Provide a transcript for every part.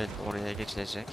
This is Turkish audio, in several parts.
belki oraya geçilecek.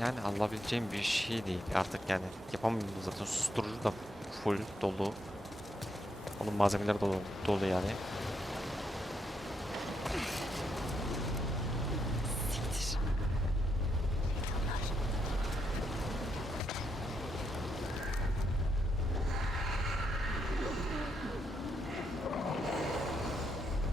Yani alabileceğim bir şey değil artık yani yapamıyorum zaten susturucu da full dolu. Onun malzemeleri dolu, dolu yani.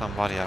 Çıkabilsem var ya.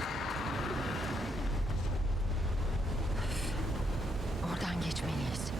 Oradan geçmeliyiz.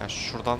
Ya şuradan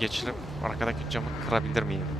geçirip arkadaki camı kırabilir miyim?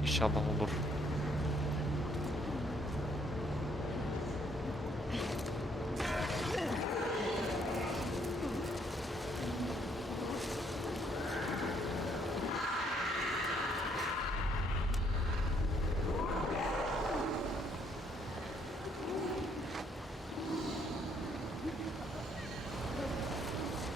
İnşallah olur.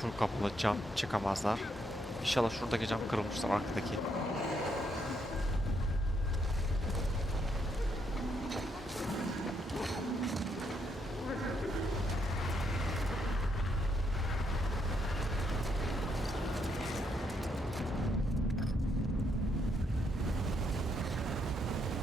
Full kapalı cam çıkamazlar. İnşallah şuradaki cam kırılmıştır arkadaki.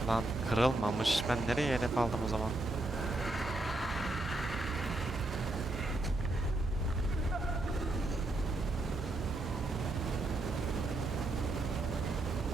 Lan kırılmamış. Ben nereye hedef aldım o zaman?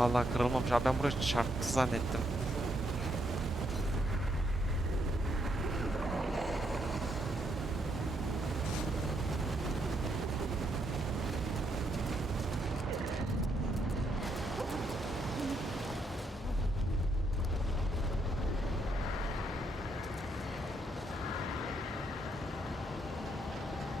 Vallahi kırılmamış. Abi ben buraya çarptı zannettim.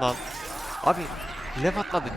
Lan. Abi lev atladı.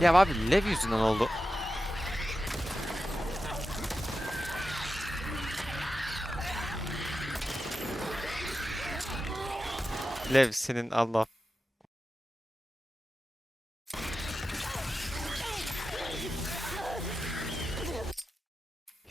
Ya abi lev yüzünden oldu. Lev senin Allah.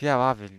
Ya abi.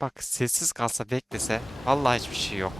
Bak sessiz kalsa beklese vallahi hiçbir şey yok.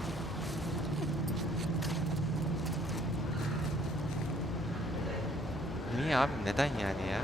Niye abi? Neden yani ya?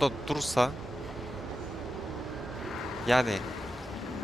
Mü? Şurada dursa yani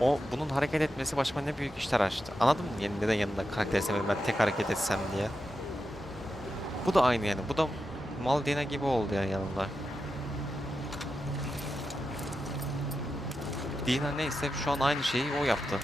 o bunun hareket etmesi başıma ne büyük işler açtı. Anladın mı? Yani neden yanında karakter istemedim ben tek hareket etsem diye. Bu da aynı yani. Bu da mal Dina gibi oldu yani yanında. Dina neyse şu an aynı şeyi o yaptı.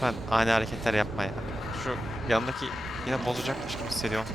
Lütfen ani hareketler yapma ya. Şu yanındaki yine bozacakmış gibi hissediyorum.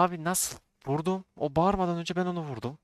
Abi nasıl? Vurdum. O bağırmadan önce ben onu vurdum.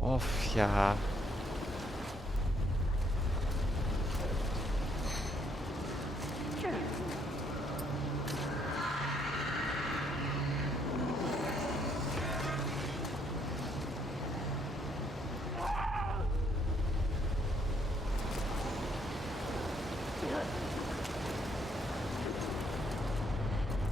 Of ya.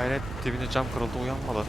Hayret dibine cam kırıldı uyanmadı.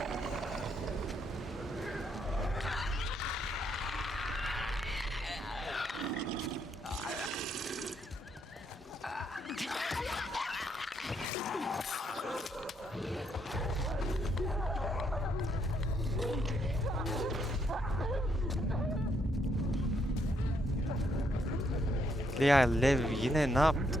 Lea Lev yine ne yaptı?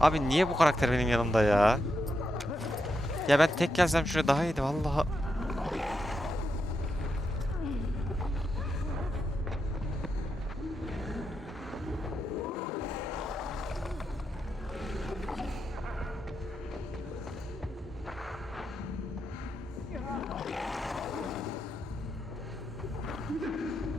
Abi niye bu karakter benim yanımda ya? Ya ben tek gelsem şuraya daha iyiydi vallahi.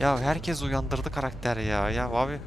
Ya herkes uyandırdı karakter ya. Ya abi.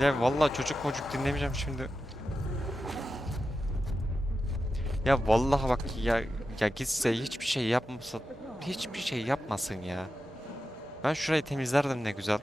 Ya vallahi çocuk çocuk dinlemeyeceğim şimdi. Ya vallahi bak ya ya gitse hiçbir şey yapmasa hiçbir şey yapmasın ya. Ben şurayı temizlerdim ne güzel.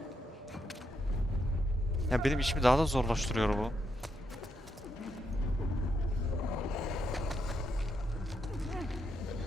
Ya benim işimi daha da zorlaştırıyor bu.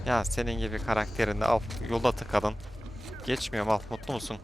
Ya senin gibi karakterinde al yolda tıkadın. Geçmiyorum al mutlu musun?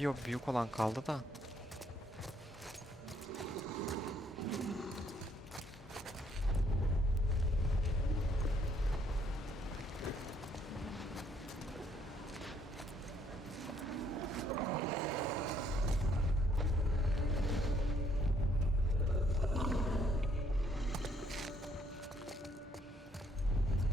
Bir o büyük olan kaldı da.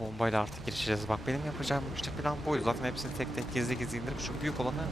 bombayla artık girişeceğiz. Bak benim yapacağım işte plan buydu. Zaten hepsini tek tek gizli gizli indirip şu büyük olanı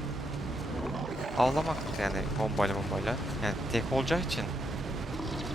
avlamak yani bombayla bombayla. Yani tek olacağı için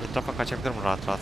etrafa kaçabilirim rahat rahat.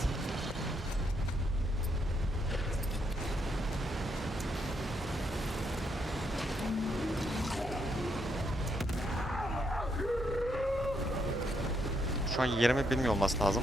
Şu an yerimi bilmiyor olması lazım.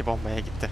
İki bombaya gitti.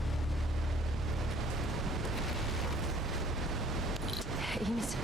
İyi misin?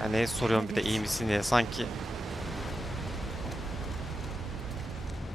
Yani neyi soruyorum bir de iyi misin diye sanki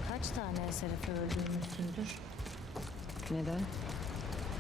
Kaç tane Serap'ı öldürmüşsündür? Neden?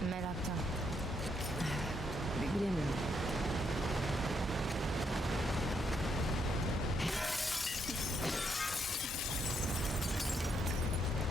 Meraktan. Bilemiyorum.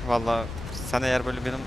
Valla sen eğer böyle benim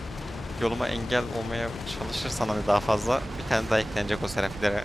yoluma engel olmaya çalışırsan hani daha fazla bir tane daha eklenecek o serafilere.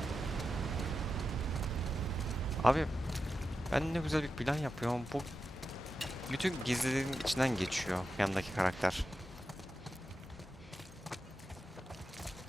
Abi ben ne güzel bir plan yapıyorum. Bu bütün gizliliğin içinden geçiyor yanındaki karakter.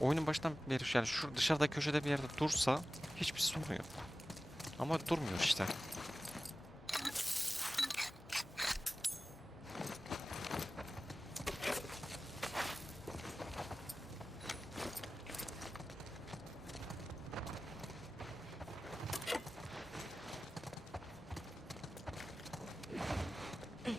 Oyunun başından beri yani şu dışarıda köşede bir yerde dursa hiçbir sorun yok. Ama durmuyor işte.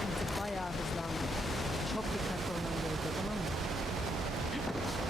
Artık bayağı hızlandı. Çok dikkatli olman gerekiyor tamam mı?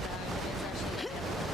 Daha önce benzer şeyler yapmadım.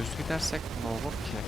Düz gidersek ne olur ki?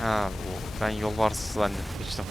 Ha, bu ben yol varsız zannetmiştim.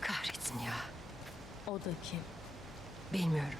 Kahretsin ya. O da kim? Bilmiyorum.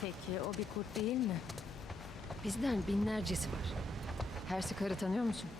Peki o bir kurt değil mi? Bizden binlercesi var. Her sıkarı tanıyor musun?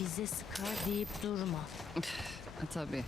Bize sıkar deyip durma. Tabii.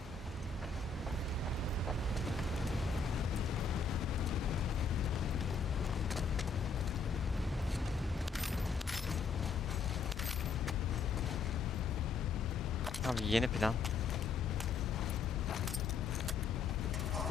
Abi yeni plan.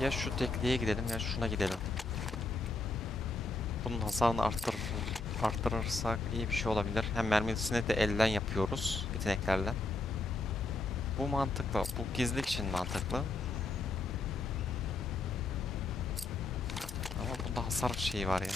Ya şu tekliğe gidelim ya şuna gidelim. Bunun hasarını arttırır, arttırırsak iyi bir şey olabilir. Hem mermisini de elden yapıyoruz yeteneklerle. Bu mantıklı. Bu gizlilik için mantıklı. Ama bunda hasar şeyi var ya.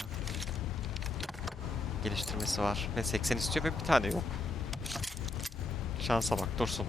Geliştirmesi var. Ve 80 istiyor ve bir tane yok. Şansa bak dursun.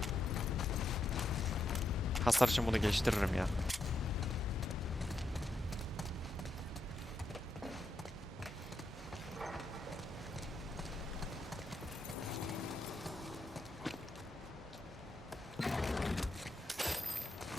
Hasar için bunu geliştiririm ya.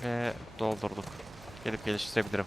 Ve doldurduk. Gelip geliştirebilirim.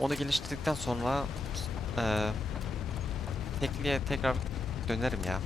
Onu geliştirdikten sonra eee tekliğe tekrar dönerim ya.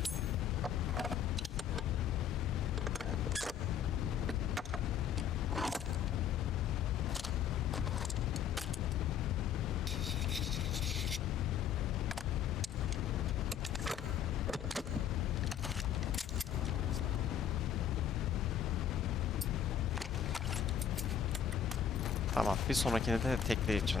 Sonrakine de tekli için.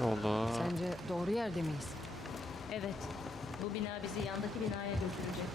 Dolu. Sence doğru yerde miyiz? Evet. Bu bina bizi yandaki binaya götürecek.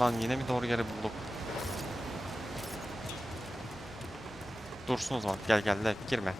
Lan yine mi doğru yeri bulduk? Dursun o zaman. Gel gel de girme.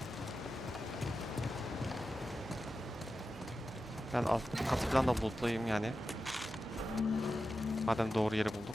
Ben alt katı falan da lootlayayım yani. Madem doğru yeri bulduk.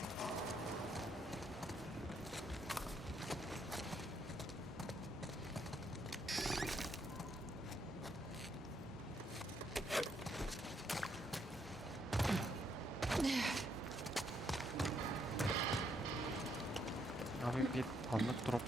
Abi bir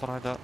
hala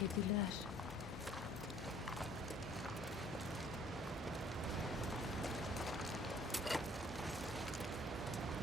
Kediler.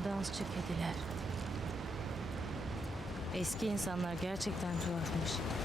Dansçı kediler. Eski insanlar gerçekten tuhafmış.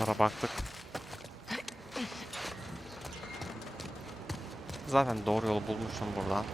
Buralara baktık. Zaten doğru yolu bulmuşum buradan.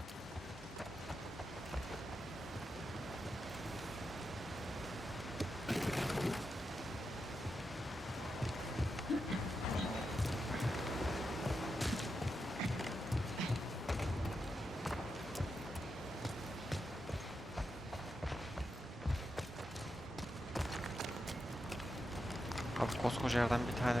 Abi koskoca yerden bir tane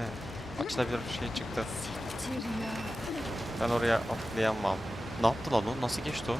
açılabilir bir şey çıktı. Ben oraya atlayamam. Ne yaptı lan o? Nasıl geçti o?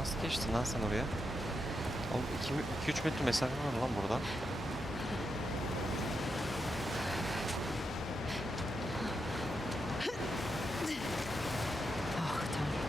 Nasıl geçtin lan sen oraya? Oğlum 2-3 metre mesafe var lan burada. Ah tanrım.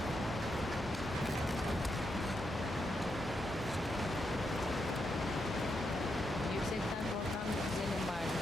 Yüksekten korkan bir kuzenim vardı.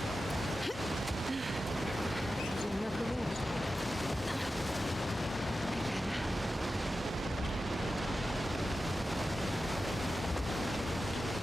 Üzerine yakılıyor.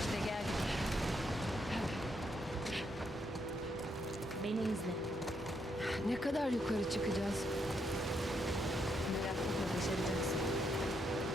İşte geldik. Beni izle. Ne kadar yukarı çıkacağız? Meraklıkla başaracaksın.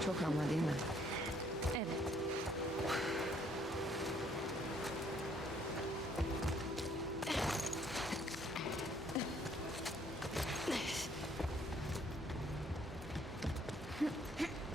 Çok ama değil mi? Evet.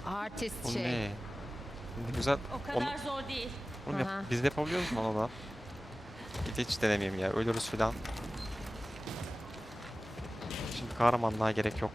Artist Bu şey. ne? Ne güzel. O kadar zor değil. Oğlum yap- Aha. biz de yapabiliyoruz mu onu da? Bir de hiç denemeyeyim ya. Ölürüz filan. Şimdi kahramanlığa gerek yok.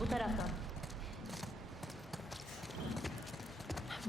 Bu taraftan.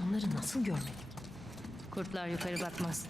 Onları nasıl görmedik? Kurtlar yukarı bakmaz.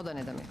O da ne demek?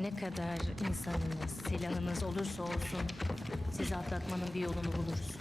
Ne kadar insanınız, silahınız olursa olsun sizi atlatmanın bir yolunu buluruz.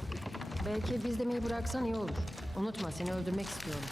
Belki biz demeyi bıraksan iyi olur. Unutma seni öldürmek istiyorum.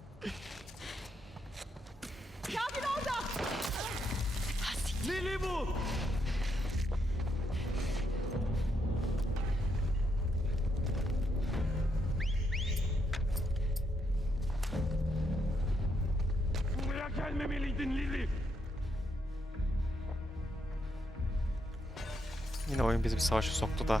Bir savaşa soktu da.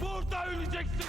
Burada öleceksin!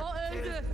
O öldü.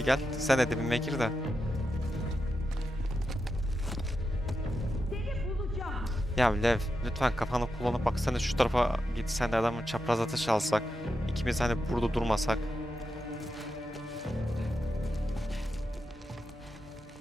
Hadi gel sen de dibime gir de. Ya Lev lütfen kafanı kullanıp baksana şu tarafa gitsen de adamın çapraz atış alsak. İkimiz hani burada durmasak.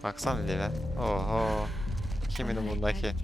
Baksana Lev'e. Oho. Kimin umurundaki?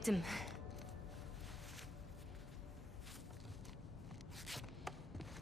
Hallettim.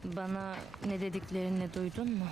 Bana ne dediklerini duydun mu?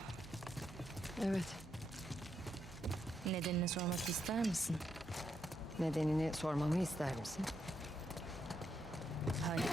Evet. Nedenini sormak ister misin? Nedenini sormamı ister misin? Hayır.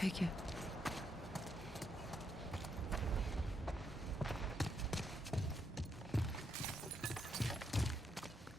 Peki.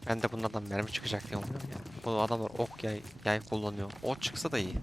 Ben de bunlardan mermi çıkacak diye umuyorum ya. Bu adamlar ok yay, yay kullanıyor. O çıksa da iyi.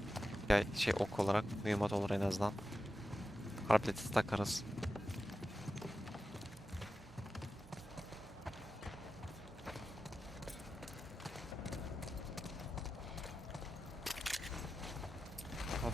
Yay, şey ok olarak mühimmat olur en azından. Karpleti takarız.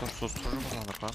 Dur susturucu kullandık lan.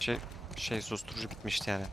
Şey, şey susturucu bitmişti yani.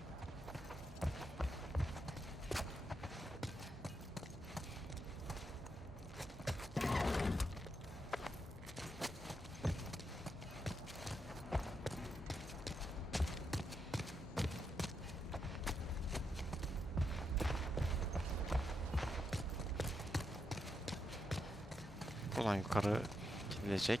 Buradan yukarı gidilecek.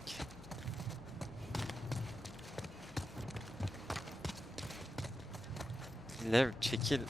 Lev çekil.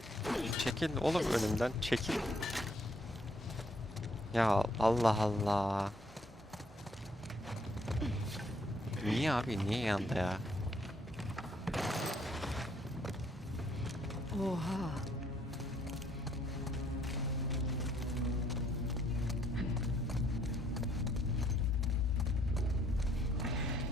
Çekil oğlum önümden çekil. Ya Allah Allah. Niye abi niye yandı ya? Oha.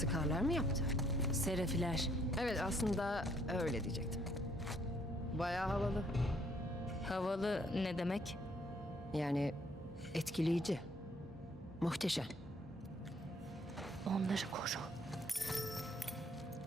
Sıkarlar mı yaptı? Serefiler. Evet aslında öyle diyecektim. Bayağı havalı. Havalı ne demek? Yani etkileyici. Muhteşem. Onları koru.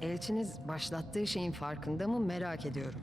Elçiniz başlattığı şeyin farkında mı merak ediyorum.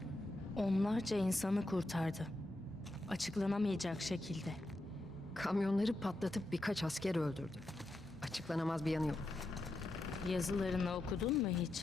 Onlarca insanı kurtardı. Açıklanamayacak şekilde. Kamyonları patlatıp birkaç asker öldürdü. Açıklanamaz bir yanı yok. Yazılarını okudun mu hiç?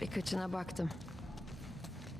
Birkaçına baktım.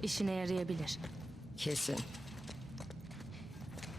İşine yarayabilir. Kesin.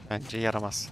Bence yaramaz.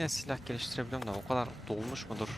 Yine silah geliştirebiliyorum da o kadar dolmuş mudur?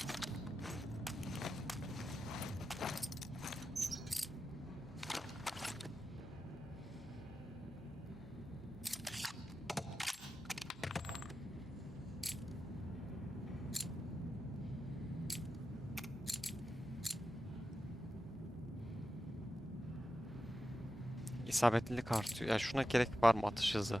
İsabetlilik artıyor. Ya şuna gerek var mı atış hızı?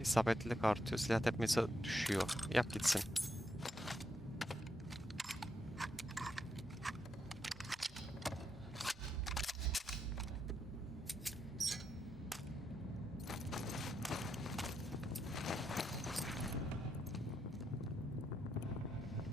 İsabetlilik artıyor. Silah tepmesi düşüyor. Yap gitsin.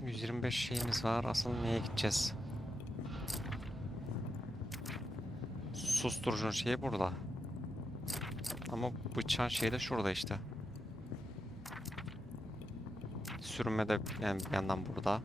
...125 şeyimiz var. Asıl neye gideceğiz? Susturucunun şeyi burada. Ama bıçağın şeyi de şurada işte. Sürünme de yani bir yandan burada.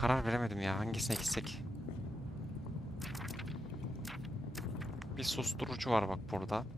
Karar veremedim ya hangisine gitsek. Bir susturucu var bak burada.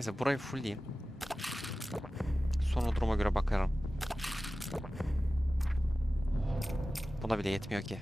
Neyse burayı fullleyeyim. Sonra duruma göre bakarım. Buna bile yetmiyor ki.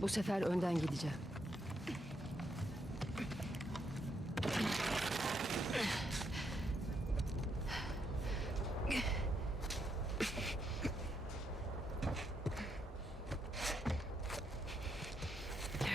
Bu sefer önden gideceğim.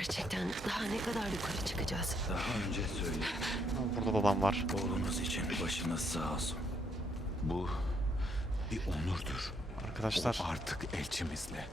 Gerçekten daha ne kadar yukarı çıkacağız? Daha önce söyledim. Burada da adam Oğlunuz için başınız sağ olsun. Bu bir onurdur. Arkadaşlar Artık elçimizle.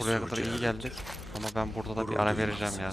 buraya kadar iyi geldik. Ama ben burada da bir gurur ara vereceğim ya.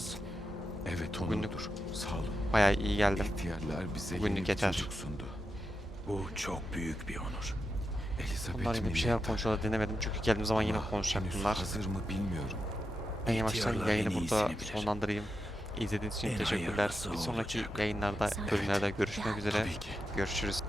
Evet Bugünlük- onurdur. Sağ olun. Bayağı iyi geldim. İhtiyarlar bize Bugünlük yeni bir yeter. çocuk sundu. Bu çok büyük bir onur. Elizabeth Bunlar yine bir şeyler Milletta. konuşuyorlar dinlemedim çünkü geldiğim zaman yine Allah konuşacak henüz bunlar. Hazır mı bilmiyorum. Ben yavaştan İhtiyarlar yayını burada iyisini bilir. sonlandırayım. İzlediğiniz için teşekkürler. Bir sonraki yayınlarda, bölümlerde görüşmek üzere. Görüşürüz.